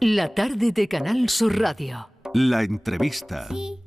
La tarde de Canal Sur Radio. La entrevista. Sí,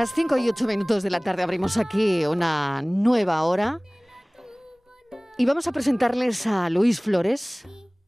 Las 5 y 8 minutos de la tarde abrimos aquí una nueva hora y vamos a presentarles a Luis Flores,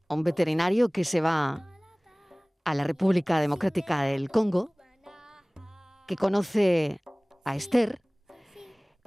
un veterinario que se va a la República Democrática del Congo, que conoce a Esther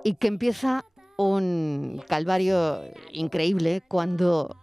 y que empieza un calvario increíble cuando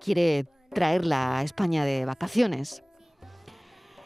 quiere traerla a España de vacaciones.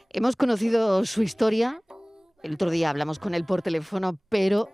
Hemos conocido su historia, el otro día hablamos con él por teléfono, pero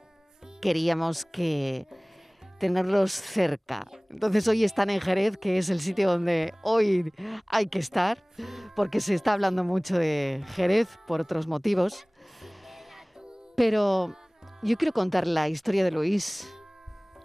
queríamos que tenerlos cerca. Entonces hoy están en Jerez, que es el sitio donde hoy hay que estar, porque se está hablando mucho de Jerez por otros motivos. Pero yo quiero contar la historia de Luis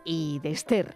y de Esther.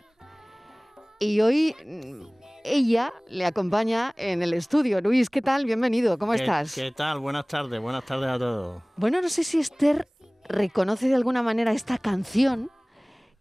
Y hoy mm, ella le acompaña en el estudio. Luis, ¿qué tal? Bienvenido, ¿cómo ¿Qué- estás? ¿Qué tal? Buenas tardes, buenas tardes a todos. Bueno, no sé si Esther reconoce de alguna manera esta canción,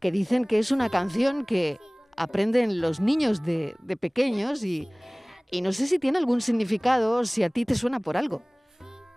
que dicen que es una canción que aprenden los niños de, de pequeños y, y no sé si tiene algún significado, si a ti te suena por algo.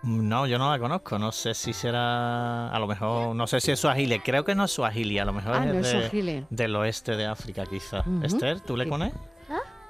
No, yo no la conozco, no sé si será, a lo mejor, no sé si es suajili, creo que no es suajili, a lo mejor Ah, es, no es de- del oeste de África quizás. Ujú. Esther, ¿tú le Sí.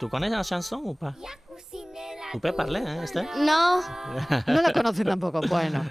¿Tú conoces la chanson ou pas? ¿Tú peux parler, eh, Esther? No. No la conoce tampoco. Bueno,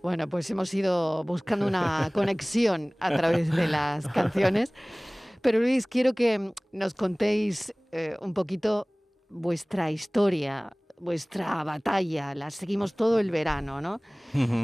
bueno, pues hemos ido buscando una conexión a través de las canciones. Pero Luis, quiero que nos contéis eh, un poquito vuestra historia, vuestra batalla. La seguimos todo el verano, ¿no?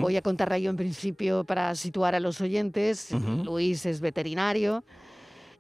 Voy a contarla yo en principio para situar a los oyentes. Luis es veterinario.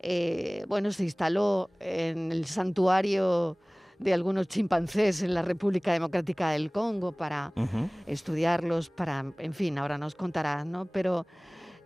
Eh, bueno, se instaló en el santuario de algunos chimpancés en la República Democrática del Congo para Ujú. estudiarlos, para, en fin, ahora nos contarás, ¿no? Pero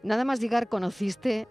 nada más llegar conociste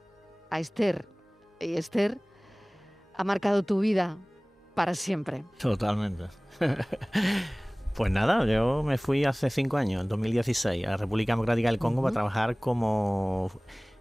a Esther y Esther ha marcado tu vida para siempre. Totalmente. Pues nada, yo me fui hace cinco años, en 2016, a la República Democrática del Congo para trabajar como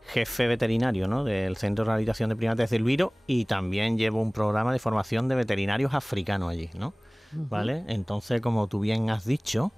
jefe veterinario ¿no? del Centro de Rehabilitación de Primates de Elviro y también llevo un programa de formación de veterinarios africanos allí, ¿no? ¿Vale? Entonces, como tú bien has dicho,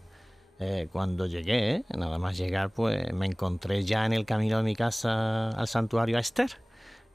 eh, cuando llegué, nada más llegar, pues me encontré ya en el camino de mi casa al santuario a Esther,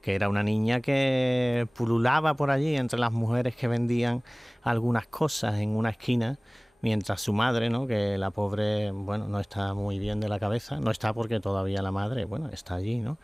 que era una niña que pululaba por allí entre las mujeres que vendían algunas cosas en una esquina, mientras su madre, ¿no? que la pobre, bueno, no está muy bien de la cabeza, no está porque todavía la madre, bueno, está allí, ¿no?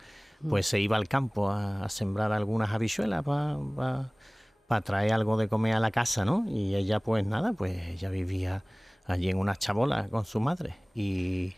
Pues se iba al campo a, a sembrar algunas habichuelas para traer algo de comer a la casa, ¿no? Y ella, pues nada, pues ella vivía allí en unas chabolas con su madre. Y,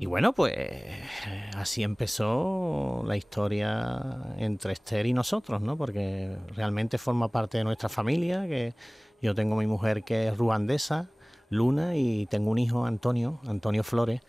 y bueno, pues así empezó la historia entre Esther y nosotros, ¿no? Porque realmente forma parte de nuestra familia, que yo tengo mi mujer que es ruandesa, Luna, y tengo un hijo, Antonio, Antonio Flores,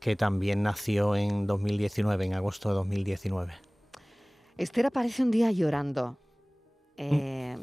que también nació en 2019, en agosto de 2019. Esther aparece un día llorando. Eh,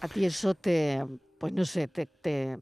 A ti eso te, pues no sé, te, te,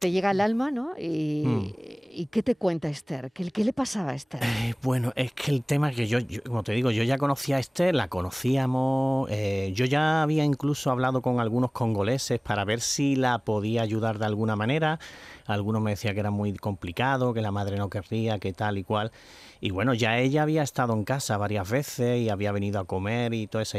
te llega al alma, ¿no? Y, Mm. ¿Y qué te cuenta Esther? ¿Qué, le pasaba a Esther? Eh, bueno, es que el tema que yo, yo, como te digo, yo ya conocía a Esther, la conocíamos, eh, yo ya había incluso hablado con algunos congoleses para ver si la podía ayudar de alguna manera. Algunos me decían que era muy complicado, que la madre no querría, que tal y cual. Y bueno, ya ella había estado en casa varias veces y había venido a comer y toda esa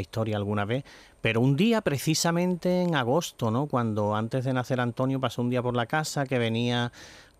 historia alguna vez. Pero un día, precisamente en agosto, ¿no? Cuando antes de nacer Antonio pasó un día por la casa que venía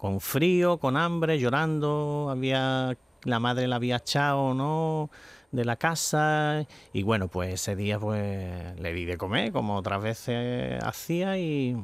con frío, con hambre, llorando, había la madre la había echado, ¿no? de la casa y bueno, pues ese día pues le di de comer como otras veces hacía y,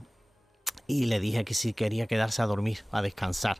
y le dije que si quería quedarse a dormir, a descansar.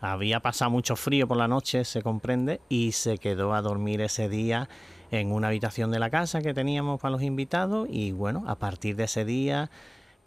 había pasado mucho frío por la noche, se comprende, y se quedó a dormir ese día en una habitación de la casa que teníamos para los invitados y bueno, a partir de ese día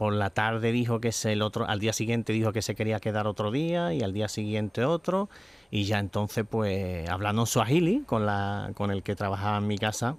por la tarde dijo que se el otro al día siguiente dijo que se quería quedar otro día y al día siguiente otro. Y ya entonces pues hablando en suajili con la con el que trabajaba en mi casa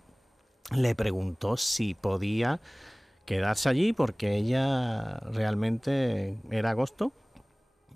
le preguntó si podía quedarse allí porque ella realmente era agosto.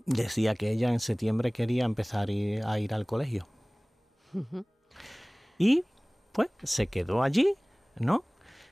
Decía que ella en septiembre quería empezar a ir al colegio. Y pues se quedó allí, ¿no?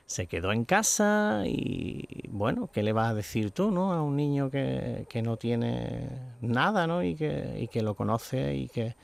Se quedó en casa y bueno, ¿qué le vas a decir tú, ¿no? A un niño que, que no tiene nada, ¿no? Y que, y que lo conoce y que,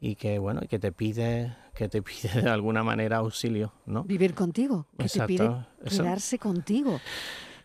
y que bueno, y que te pide, que te pide de alguna manera auxilio, ¿no? Vivir contigo, que te pide quedarse contigo,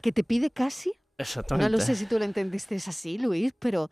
que te pide casi. Exactamente. No lo sé si tú lo entendiste así, Luis, pero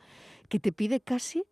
que te pide casi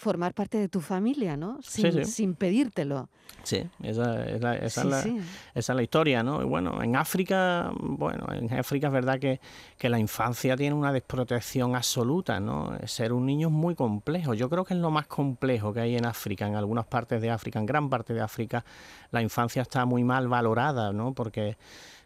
formar parte de tu familia, ¿no? Sin, sin pedírtelo. Sí, esa, es la, esa, la, esa, es la, historia, ¿no? Y bueno, en África, bueno, en África es verdad que, que, la infancia tiene una desprotección absoluta, ¿no? Ser un niño es muy complejo. Yo creo que es lo más complejo que hay en África, en algunas partes de África, en gran parte de África, la infancia está muy mal valorada, ¿no? Porque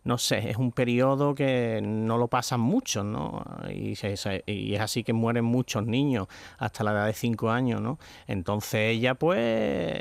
no sé, es un periodo que no lo pasan muchos, ¿no? Y, es así que mueren muchos niños hasta la edad de 5 años, ¿no? Entonces ella pues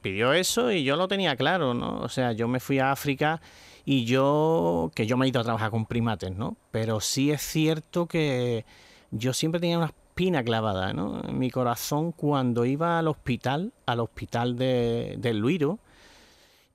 pidió eso y yo lo tenía claro, ¿no? O sea, yo me fui a África y yo, que yo me he ido a trabajar con primates, ¿no? Pero sí es cierto que yo siempre tenía una espina clavada, ¿no? En mi corazón cuando iba al hospital, al hospital de, de Luiro,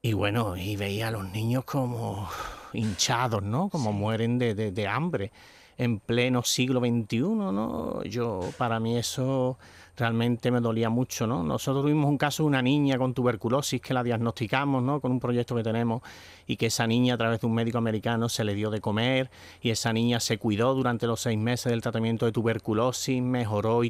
y bueno, y veía a los niños como hinchados, ¿no? Como mueren de, de, de, hambre en pleno siglo XXI, ¿no? Yo, para mí eso realmente me dolía mucho, ¿no? Nosotros tuvimos un caso de una niña con tuberculosis que la diagnosticamos, ¿no? Con un proyecto que tenemos y que esa niña a través de un médico americano se le dio de comer y esa niña se cuidó durante los seis meses del tratamiento de tuberculosis, mejoró y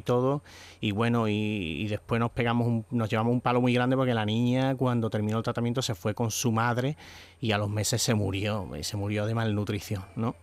todo y bueno, y, después nos pegamos, nos llevamos un palo muy grande porque la niña cuando terminó el tratamiento se fue con su madre y a los meses se murió, y se murió de malnutrición, ¿no?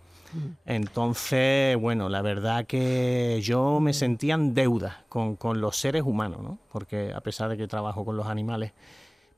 Entonces, bueno, la verdad que yo me sentía en deuda con, los seres humanos, ¿no? Porque a pesar de que trabajo con los animales,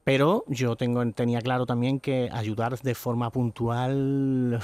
pero yo tengo, tenía claro también que ayudar de forma puntual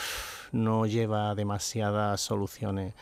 no lleva demasiadas soluciones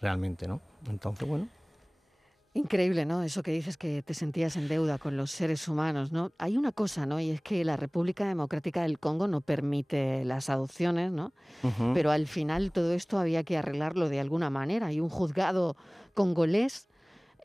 realmente, ¿no? Entonces, bueno. Increíble, ¿no? Eso que dices que te sentías en deuda con los seres humanos, ¿no? Hay una cosa, ¿no? Y es que la República Democrática del Congo no permite las adopciones, ¿no? Pero al final todo esto había que arreglarlo de alguna manera. Y un juzgado congolés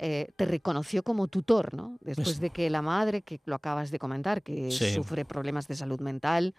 eh, te reconoció como tutor, ¿no? Después de que la madre, que lo acabas de comentar, que sufre problemas de salud mental,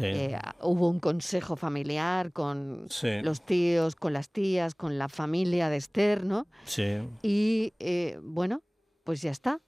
eh, hubo un consejo familiar con los tíos, con las tías, con la familia de Esther, ¿no? Sí. Y eh, bueno, pues ya está.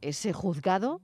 ese juzgado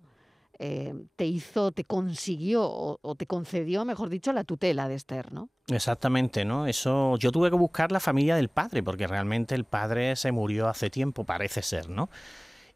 eh, te hizo, te consiguió o, te concedió, mejor dicho, la tutela de Esther, ¿no? Exactamente, ¿no? Eso yo tuve que buscar la familia del padre, porque realmente el padre se murió hace tiempo, parece ser, ¿no?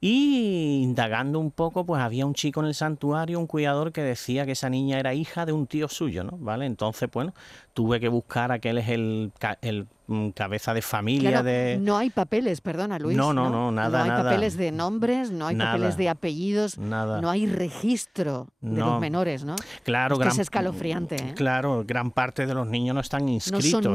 Y indagando un poco, pues había un chico en el santuario, un cuidador que decía que esa niña era hija de un tío suyo, ¿no? ¿Vale? Entonces, bueno, tuve que buscar a aquel es el, el mm, cabeza de familia de... No hay papeles, perdona Luis. No, no, no, nada, No hay papeles de nombres, no hay papeles de apellidos, nada. no hay registro de los menores, ¿no? Claro, es es escalofriante. ¿eh? Claro, gran parte de los niños no están inscritos, ¿no? Son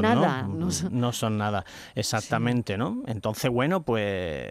nada, ¿no? No son, nada, exactamente, ¿no? Entonces, bueno, pues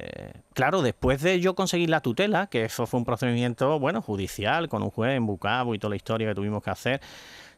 claro, después de yo conseguir la tutela, que eso fue un procedimiento, bueno, judicial, con un juez en Bucabo y toda la historia que tuvimos que hacer,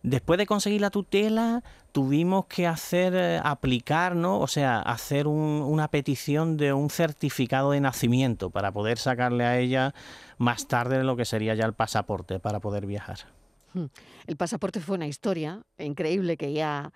Después de conseguir la tutela, tuvimos que hacer, eh, aplicar, ¿no? O sea, hacer una petición de un certificado de nacimiento para poder sacarle a ella más tarde lo que sería ya el pasaporte para poder viajar. Hmm. El pasaporte fue una historia increíble que ya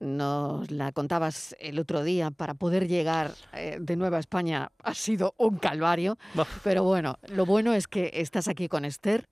nos la contabas el otro día, para poder llegar eh, de nuevo a España ha sido un calvario. Pero bueno, lo bueno es que estás aquí con Esther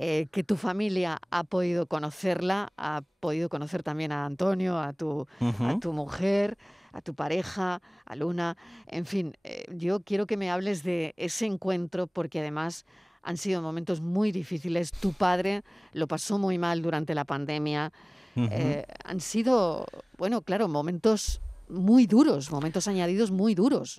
eh, que tu familia ha podido conocerla, ha podido conocer también a Antonio, a tu, a tu mujer, a tu pareja, a Luna. En fin, eh, yo quiero que me hables de ese encuentro porque además han sido momentos muy difíciles. Tu padre lo pasó muy mal durante la pandemia. Eh, han sido, bueno, claro, momentos muy duros, momentos añadidos muy duros,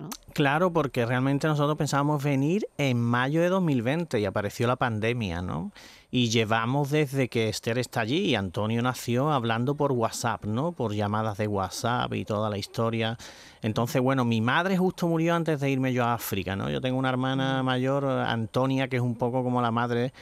¿no? Claro, porque realmente nosotros pensábamos venir en mayo de 2020 y apareció la pandemia, ¿no? Y llevamos desde que Esther está allí y Antonio nació hablando por WhatsApp, ¿no? Por llamadas de WhatsApp y toda la historia. Entonces, bueno, mi madre justo murió antes de irme yo a África, ¿no? Yo tengo una hermana mayor, Antonia, que es un poco como la madre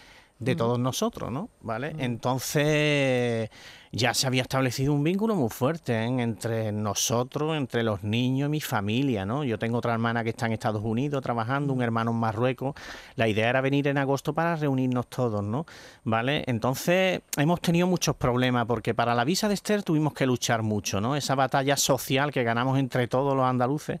de todos nosotros, ¿no? ¿Vale? Entonces ya se había establecido un vínculo muy fuerte ¿eh? entre nosotros, entre los niños y mi familia, ¿no? Yo tengo otra hermana que está en Estados Unidos trabajando, un hermano en Marruecos. La idea era venir en agosto para reunirnos todos, ¿no? ¿Vale? Entonces hemos tenido muchos problemas porque para la visa de Esther tuvimos que luchar mucho, ¿no? Esa batalla social que ganamos entre todos los andaluces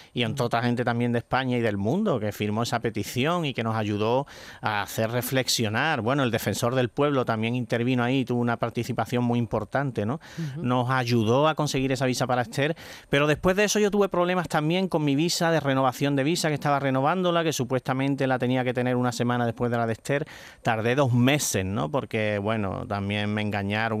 y entre otra gente también de España y del mundo que firmó esa petición y que nos ayudó a hacer reflexionar. Bueno, el defensor del pueblo también intervino ahí, tuvo una participación muy importante ¿no? Nos ayudó a conseguir esa visa para Esther, pero después de eso yo tuve problemas también con mi visa de renovación de visa, que estaba renovándola, que supuestamente la tenía que tener una semana después de la de Esther. Tardé dos meses, ¿no? Porque, bueno, también me engañaron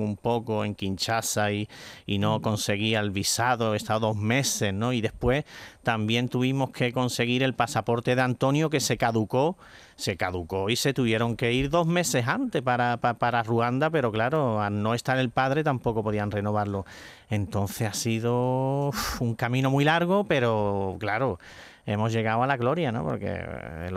un poco en Kinshasa y, y no conseguía el visado, he estado dos meses, ¿no? Y después también tuvimos que conseguir el pasaporte de Antonio que se caducó se caducó y se tuvieron que ir dos meses antes para, para, Ruanda, pero claro, al no estar el padre tampoco podían renovarlo. Entonces ha sido un camino muy largo, pero claro, hemos llegado a la gloria, ¿no? Porque el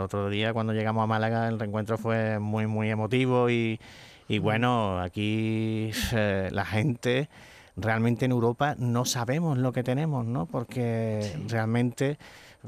otro día cuando llegamos a Málaga el reencuentro fue muy, muy emotivo y, y bueno, aquí eh, la gente realmente en Europa no sabemos lo que tenemos, ¿no? Porque realmente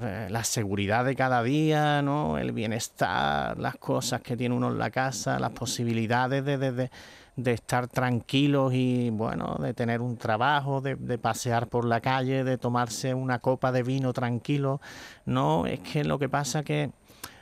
eh, la seguridad de cada día, ¿no? el bienestar, las cosas que tiene uno en la casa, las posibilidades de, de, de, estar tranquilos y bueno, de tener un trabajo, de, de, pasear por la calle, de tomarse una copa de vino tranquilo. No, es que lo que pasa que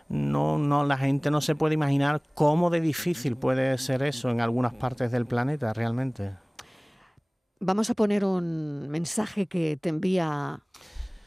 no, no, la gente no se puede imaginar cómo de difícil puede ser eso en algunas partes del planeta realmente. Vamos a poner un mensaje que te envía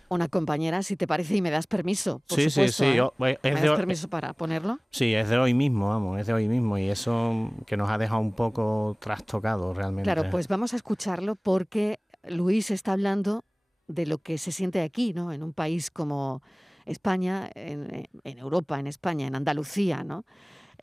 una compañera, si te parece, y me das permiso. Por sí, supuesto, sí, sí. ¿eh? ¿Me das permiso para ponerlo? Sí, es de hoy mismo, vamos, es de hoy mismo. Y eso que nos ha dejado un poco trastocado realmente. Claro, pues vamos a escucharlo porque Luis está hablando de lo que se siente aquí, ¿no? En un país como España, en, en Europa, en España, en Andalucía, ¿no?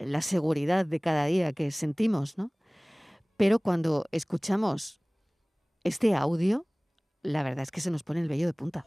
La seguridad de cada día que sentimos, ¿no? Pero cuando escuchamos este audio, la verdad es que se nos pone el vello de punta.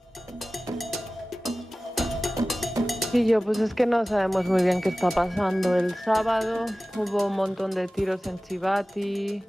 Sí, yo pues es que no sabemos muy bien qué está pasando. El sábado hubo un montón de tiros en Chivati,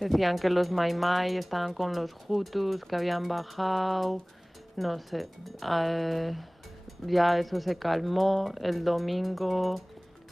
decían que los Mai Mai estaban con los Hutus, que habían bajado, no sé. Eh, ya eso se calmó. El domingo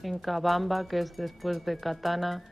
en Cabamba, que es después de Katana,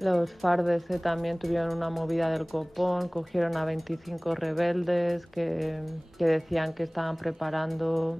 los FARDC también tuvieron una movida del copón, cogieron a 25 rebeldes que, decían que estaban preparando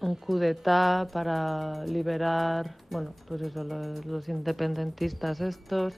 un coup d'etat para liberar, bueno, pues eso, los, independentistas estos,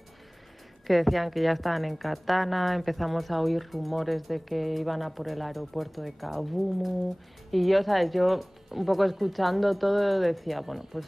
que decían que ya estaban en Katana, empezamos a oír rumores de que iban a por el aeropuerto de Kabumu, y yo, ¿sabes? Yo un poco escuchando todo decía, bueno, pues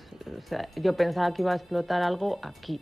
yo pensaba que iba a explotar algo aquí,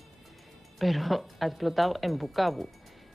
pero ha explotado en Bukavu.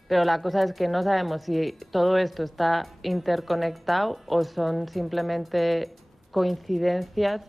Pero la cosa es que no sabemos si todo esto está interconectado o son simplemente coincidencias.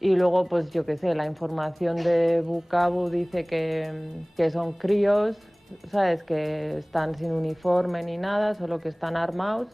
Y luego, pues yo qué sé, la información de Bukavu dice que, que son críos, ¿sabes? Que están sin uniforme ni nada, solo que están armados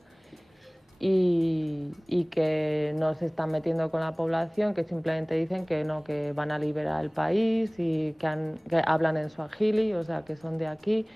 y, que no se están metiendo con la población, que simplemente dicen que no, que van a liberar el país y que, hablan en suajili, o sea, que son de aquí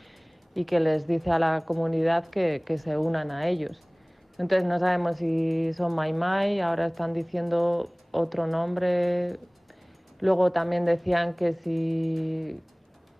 y que les dice a la comunidad que, que, se unan a ellos. Entonces no sabemos si son Mai Mai, ahora están diciendo otro nombre. Luego también decían que si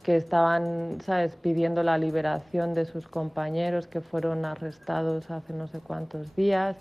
que estaban ¿sabes? pidiendo la liberación de sus compañeros que fueron arrestados hace no sé cuántos días.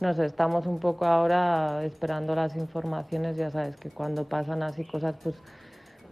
Nos estamos un poco ahora esperando las informaciones, ya sabes que cuando pasan así cosas, pues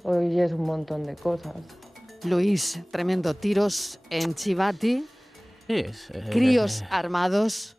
hoy es un montón de cosas. Luis, tremendo, tiros en Chivati, sí, críos armados.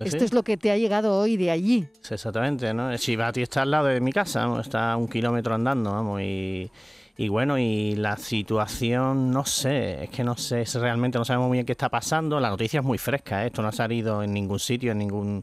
Esto es lo que te ha llegado hoy de allí. exactamente, ¿no? Chivati está al lado de mi casa, está a un kilómetro andando, vamos, y y bueno, y la situación, no sé, es que no sé, realmente no sabemos muy bien qué está pasando. La noticia es muy fresca, ¿eh? esto no ha salido en ningún sitio, en ningún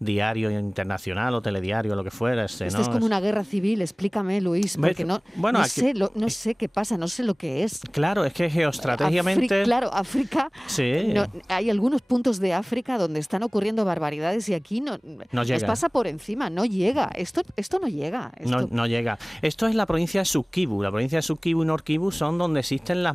diario internacional o telediario, lo que fuera. Este, Esto es como una guerra civil, explícame, Luis, porque no, bueno, no, sé, no eh, sé qué pasa, no sé lo que es. Claro, es que geoestratégicamente... claro, África... Sí. hay algunos puntos de África donde están ocurriendo barbaridades y aquí no, no llega. pasa por encima, no llega. Esto, esto no llega. No, no llega. Esto es la provincia de Subkibu. La provincia de Subkibu y Norkibu son donde existen las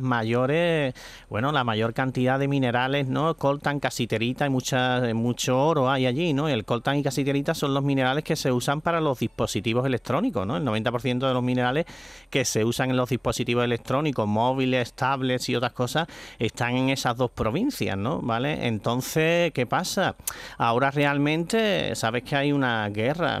mayores, bueno, la mayor cantidad de minerales, ¿no? Coltan, casiterita y mucha, mucho oro hay allí, ¿no? El coltan y casiterita son los minerales que se usan para los dispositivos electrónicos, ¿no? El 90% de los minerales que se usan en los dispositivos electrónicos, móviles, tablets y otras cosas, están en esas dos provincias, ¿no? ¿Vale? Entonces, ¿qué pasa? Ahora realmente, sabes que hay una guerra,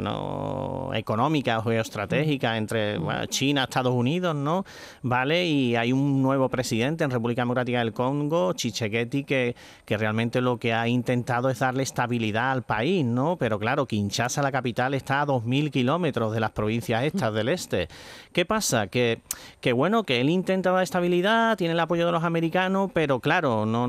¿no? Económica o geoestratégica entre China, Estados Unidos, ¿no? ¿Vale? Y hay un nuevo presidente en República Democrática del Congo, Chichegueti, que, que realmente lo que ha intentado es darle estabilidad al país, ¿no? Pero claro, Kinshasa, la capital, está a 2.000 kilómetros de las provincias estas del este. ¿Qué pasa? Que, que bueno, que él intenta dar estabilidad, tiene el apoyo de los americanos, pero claro, no,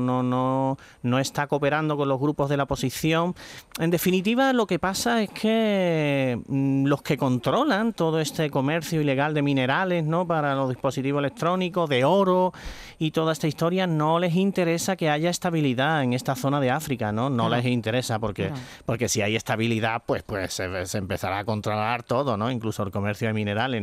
no, no, no está cooperando con los grupos de la oposición. En definitiva, lo que pasa es que mm, los que controlan todo este comercio ilegal de minerales, ¿no? Para los dispositivos electrónicos, de oro y toda esta historia, no les interesa que haya estabilidad en esta zona de África, ¿no? No les interesa porque, porque si hay estabilidad, pues, pues se, empezará a controlar todo, ¿no? Incluso el comercio de minerales,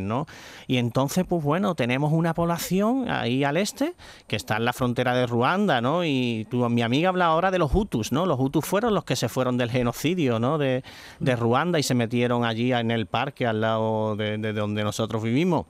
¿no? Y entonces, pues bueno, tenemos una población ahí al este, que está en la frontera de Ruanda, ¿no? Y tu, mi amiga habla ahora de los Hutus, ¿no? Los Hutus fueron los que se fueron del genocidio, ¿no? De, de Ruanda y se metieron allí en el parque al lado de, de donde nosotros vivimos.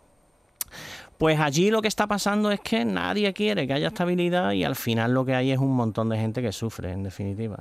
Pues allí lo que está pasando es que nadie quiere que haya estabilidad y al final lo que hay es un montón de gente que sufre, en definitiva.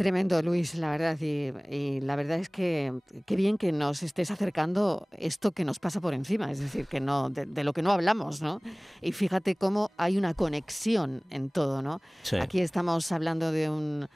Tremendo, Luis, la verdad. Y, la verdad es que qué bien que nos estés acercando esto que nos pasa por encima, es decir, que no de, lo que no hablamos, ¿no? Y fíjate cómo hay una conexión en todo, ¿no? Aquí estamos hablando de un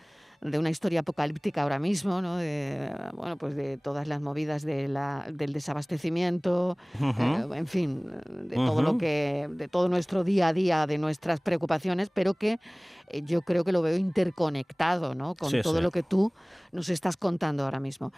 de una historia apocalíptica ahora mismo, ¿no? De, bueno, pues de todas las movidas de la, del desabastecimiento, eh, en fin, de todo lo que, de todo nuestro día a día, de nuestras preocupaciones, pero que eh, yo creo que lo veo interconectado, ¿no? Con todo lo que tú nos estás contando ahora mismo.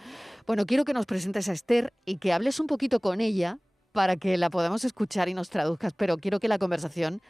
Bueno, quiero que nos presentes a Esther y que hables un poquito con ella para que la podamos escuchar y nos traduzcas, pero quiero que la conversación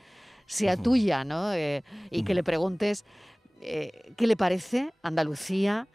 sea tuya, ¿no? Eh, y que le preguntes eh, ¿qué le parece Andalucía?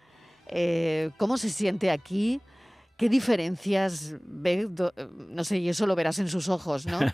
Eh, ¿Cómo se siente aquí? ¿Qué diferencias ve? No sé, y eso lo verás en sus ojos, ¿no?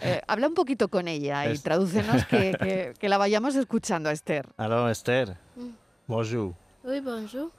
Eh, habla un poquito con ella y tradúcenos que, que, la vayamos escuchando a Esther. Aló, Esther. Mm. Bonjour. Oui, bonjour.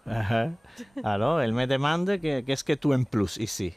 Aló, él me demanda que, es que tú en plus ici.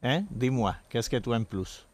¿Eh? Dis-moi, ¿qué es que tú en plus?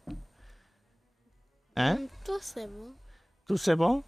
¿Eh? Mm, tout c'est bon. ¿Tout c'est bon?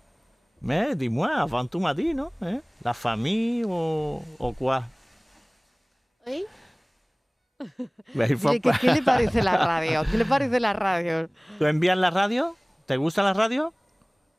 Mais dis-moi, avant tout m'as dit, non hein? La famille ou, ou quoi Oui. ¿Qué, ¿Qué, le parece la radio? ¿Qué le parece la radio? ¿Tú envías la radio? ¿Te gusta la radio?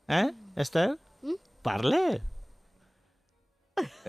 ¿Eh, Esther? ¿Mm? Parle.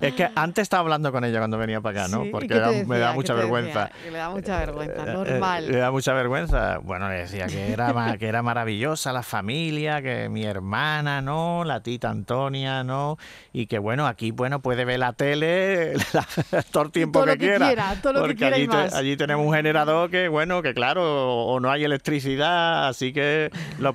es que antes estaba hablando con ella cuando venía para acá, ¿no? Porque me da mucha vergüenza. le da mucha vergüenza, normal. Le da mucha vergüenza. Bueno, le decía que era, que era maravillosa la familia, que mi hermana, ¿no? La tita Antonia, ¿no? Y que bueno, aquí, bueno, puede ver la tele todo el tiempo que, quiera. todo lo que quiera allí, allí tenemos un generador que, bueno, que claro, o no hay electricidad, así que lo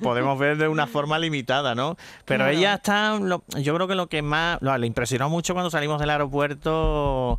podemos ver de una forma limitada, ¿no? Pero ella está, yo creo que lo que más le impresionó mucho cuando salimos del aeropuerto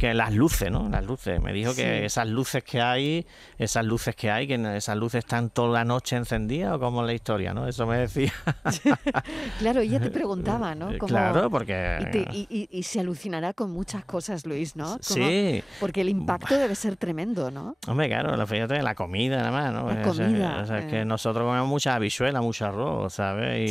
que las luces, ¿no? Las luces. Me dijo que esas luces que hay, esas luces que hay, que esas luces están toda la noche encendidas o como la historia, ¿no? Eso me decía. claro, ella te preguntaba, ¿no? Claro, porque... Y, se alucinará con muchas cosas, Luis, ¿no? sí. Porque el impacto debe ser tremendo, ¿no? Hombre, claro, la, fíjate, la comida nada más, ¿no? La comida. O sea, es que eh. nosotros comemos mucha habichuela, mucho arroz, ¿sabes?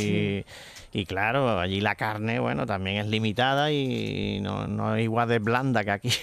Y... Y claro, allí la carne, bueno, también es limitada y no, no es igual de blanda que aquí.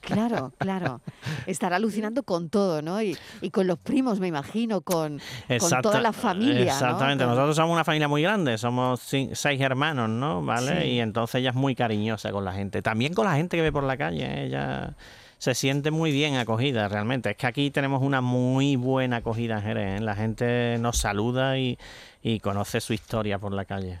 Claro, claro. Estará alucinando con todo, ¿no? Y, y con los primos, me imagino, con, con toda la familia. Exactamente. Nosotros somos una familia muy grande, somos seis hermanos, ¿no? ¿Vale? Y entonces ella es muy cariñosa con la gente. También con la gente que ve por la calle. ¿eh? Ella se siente muy bien acogida realmente. Es que aquí tenemos una muy buena acogida en Jerez. ¿eh? La gente nos saluda y, y conoce su historia por la calle.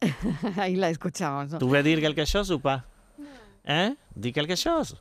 Ahí la escuchamos. ¿no? ¿Tú ves dir quelque chose o pas? ¿Eh? Di quelque chose.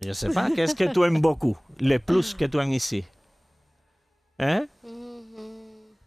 Je sais pas, qu'est-ce que tu aimes beaucoup? Le plus que tu aimes ici. ¿Eh?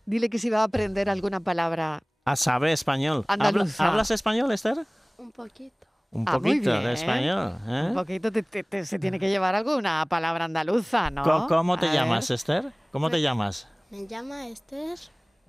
Dile que si va a aprender alguna palabra. A saber español. ¿Habla- Andaluza. ¿Hablas español, Esther? Un poquito. Un Ah, muy poquito bien. de español. ¿eh? Un poquito te- te- te- se tiene que llevar alguna palabra andaluza, ¿no? Co- ¿Cómo te A llamas, ver. Esther? ¿Cómo te llamas? Me llama Esther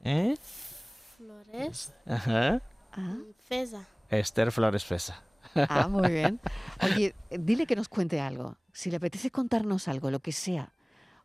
¿Eh? Flores Ajá. Ah, Feza. Esther Flores Fesa. ah, muy bien. Oye, dile que nos cuente algo. Si le apetece contarnos algo, lo que sea.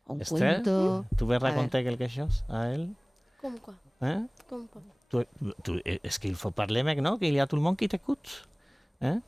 Un Esther, cuento. ¿tú me A ver. raconté quelque chose à elle? Comme quoi Hein? Comme quoi Tu- tu- Est-ce qu'il faut parler maintenant qu'il y a tout le monde qui t'écoute Hein?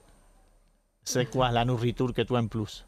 C'est quoi la nourriture que tu aimes plus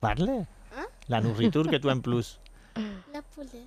Parle. Hein? La nourriture que tu aimes plus. La poulet.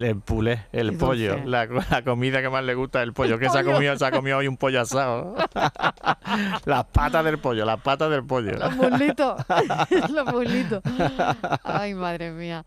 El poulet, el Qué pollo, la, la comida que más le gusta es el pollo. que se ha comido? Se ha comido hoy un pollo asado. las patas del pollo, las patas del pollo. Los muslitos. Los muslitos. Ay, madre mía.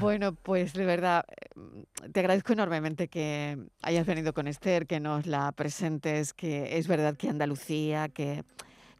Bueno, pues de verdad, eh, te agradezco enormemente que hayas venido con Esther, que nos la presentes, que es verdad que Andalucía, que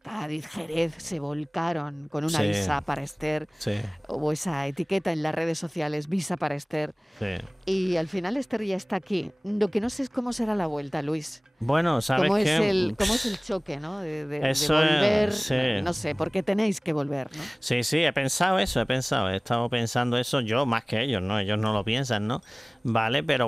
Cádiz, Jerez se volcaron con una Sí. visa para Esther, Sí, hubo esa etiqueta en las redes sociales, visa para Esther, sí. y al final Esther ya está aquí. Lo que no sé es cómo será la vuelta, Luis. Bueno, ¿sabes ¿Cómo es, qué? el, ¿Cómo es el choque, no? De, de- de Eso es- volver, no sé, porque tenéis que volver, ¿no? Sí, sí, he pensado eso, he pensado, he estado pensando eso yo más que ellos, ¿no? Ellos no lo piensan, ¿no? Vale, pero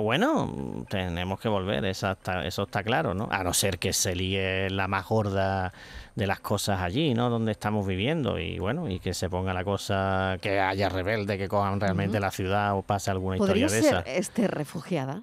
bueno, tenemos que volver, eso está, eso está claro, ¿no? A no ser que se líe la más gorda de las cosas allí, ¿no? Donde estamos viviendo y bueno, y que se ponga la cosa, que haya rebelde, que cojan realmente la ciudad o pase alguna ¿Podría historia de ser esa. Esther refugiada?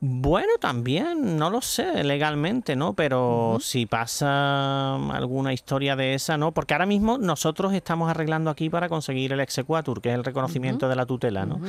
Bueno, también, no lo sé legalmente, ¿no? Pero si pasa alguna historia de esa, ¿no? Porque ahora mismo nosotros estamos arreglando aquí para conseguir el exequatur, que es el reconocimiento de la tutela, ¿no?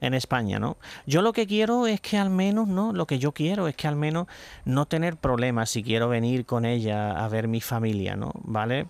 En España, ¿no? Yo lo que quiero es que al menos, ¿no? Lo que yo quiero es que al menos no tener problemas si quiero venir con ella a ver mi familia, ¿no? ¿Vale?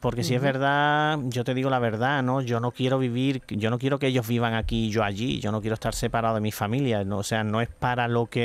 Porque si es verdad, yo te digo la verdad, ¿no? Yo no quiero vivir, yo no quiero que ellos vivan aquí y yo allí, yo no quiero estar separado de mi familia, ¿no? O sea, no es para lo que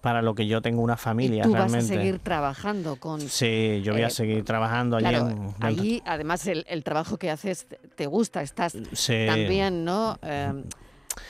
para lo que yo tengo una Y familia tú realmente. vas a seguir trabajando con... Sí, yo voy eh, a seguir trabajando allí en- allí además el, el trabajo que haces te- te gusta, estás Sí. también, ¿no? Eh,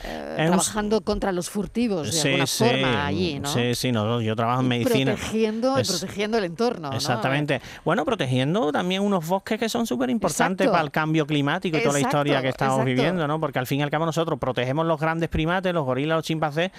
eh, trabajando contra los furtivos de Sí, alguna sí, forma allí, ¿no? Sí, sí, no, yo trabajo en medicina. Protegiendo, Es- protegiendo el entorno. ¿no? Exactamente. Bueno, protegiendo también unos bosques que son súper importantes para el cambio climático y toda la historia que estamos exacto. viviendo, ¿no? Porque al fin y al cabo nosotros protegemos los grandes primates, los gorilas, los chimpancés,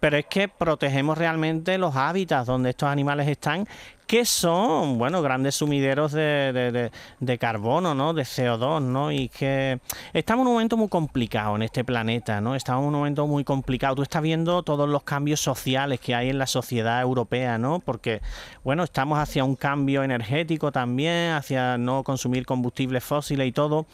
pero es que protegemos realmente los hábitats donde estos animales están, que son, bueno, grandes sumideros de, de- de- carbono, ¿no? De CO2, ¿no? Y que estamos en un momento muy complicado en este planeta, ¿no? Estamos en un momento muy complicado. Tú estás viendo todos los cambios sociales que hay en la sociedad europea, ¿no? Porque, bueno, estamos hacia un cambio energético también, hacia no consumir combustibles fósiles y todo.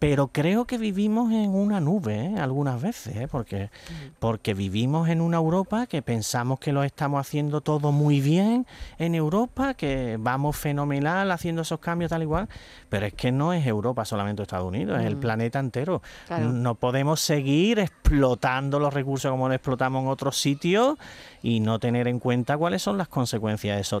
Pero creo que vivimos en una nube ¿eh? algunas veces, ¿eh? porque, porque vivimos en una Europa que pensamos que lo estamos haciendo todo muy bien en Europa, que vamos fenomenal haciendo esos cambios tal igual, pero es que no es Europa solamente Estados Unidos, es el planeta entero. Claro. No podemos seguir explotando los recursos como lo explotamos en otros sitios y no tener en cuenta cuáles son las consecuencias de, eso-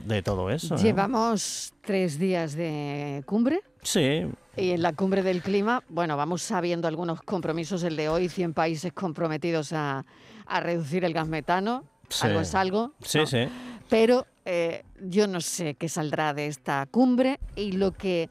de todo eso. ¿eh? Llevamos tres días de cumbre. Sí, Y en la cumbre del clima, bueno, vamos sabiendo algunos compromisos. El de hoy, 100 países comprometidos a, a reducir el gas metano. Sí. Algo es algo. sí, ¿no? sí. Pero eh, yo no sé qué saldrá de esta cumbre y lo que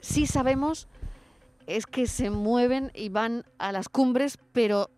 sí sabemos es que se mueven y van a las cumbres, pero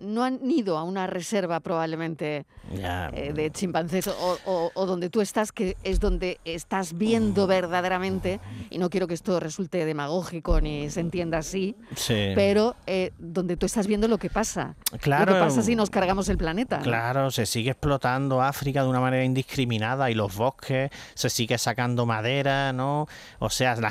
no han ido a una reserva probablemente eh, de chimpancés o, o- o donde tú estás, que es donde estás viendo verdaderamente, y no quiero que esto resulte demagógico ni se entienda así, sí. pero eh, donde tú estás viendo lo que pasa. Claro, Lo que pasa si nos cargamos el planeta. ¿no? Claro, se sigue explotando África de una manera indiscriminada y los bosques, se sigue sacando madera, ¿no? O sea, la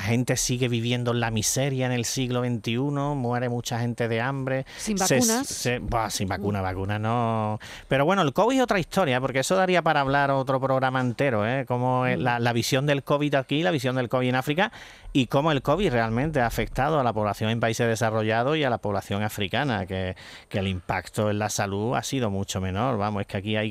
gente sigue viviendo en la miseria en el siglo XXI, muere mucha gente de hambre. Sin se- vacunas. se- sin vacuna, vacuna no. Pero bueno, el COVID es otra historia, porque eso daría para hablar otro programa entero, ¿eh? Como la, la visión del COVID aquí, la visión del COVID en África y cómo el COVID realmente ha afectado a la población en países desarrollados y a la población africana, que, el impacto en la salud ha sido mucho menor. Vamos, es que aquí hay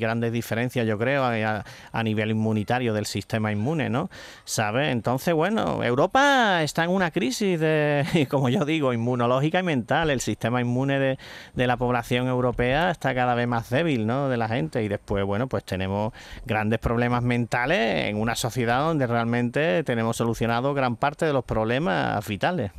grandes diferencias, yo creo, a, a nivel inmunitario del sistema inmune, ¿no? ¿Sabes? Entonces, bueno, Europa está en una crisis de, como yo digo, inmunológica y mental. El sistema inmune de, de la población europea está cada vez más débil, ¿no? De la gente. Y después, bueno, pues tenemos grandes problemas mentales en una sociedad donde realmente tenemos solucionado gran parte de los problemas vitales.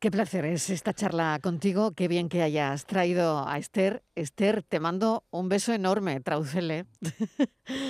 Qué placer es esta charla contigo. Qué bien que hayas traído a Esther. Esther, te mando un beso enorme. Traducele.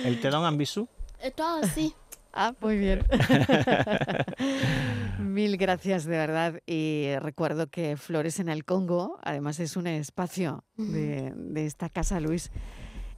¿El te da un ambisú? Todo así. Ah, muy bien. Mil gracias de verdad. Y recuerdo que Flores en el Congo, además es un espacio de, de esta casa, Luis.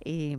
Y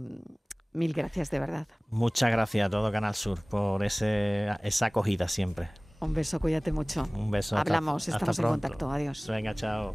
Mil gracias de verdad. Muchas gracias a todo Canal Sur por ese, esa acogida siempre. Un beso, cuídate mucho. Un beso. Hablamos, estamos en contacto. Adiós. Venga, chao.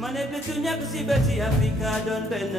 ma ne dëkk ñàkk si bëti Afrika doon benn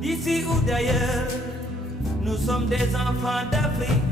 d'ici ou d'ailleurs nous sommes des enfants d'Afrique.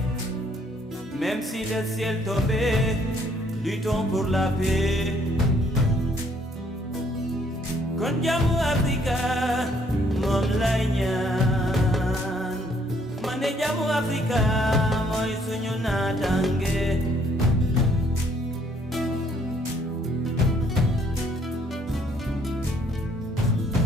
Même si le ciel tombait luttons pour la paix. Kon jàmmu Afrika moom lay ñaan. Ma ne jàmmu Afrika mooy suñu naataange.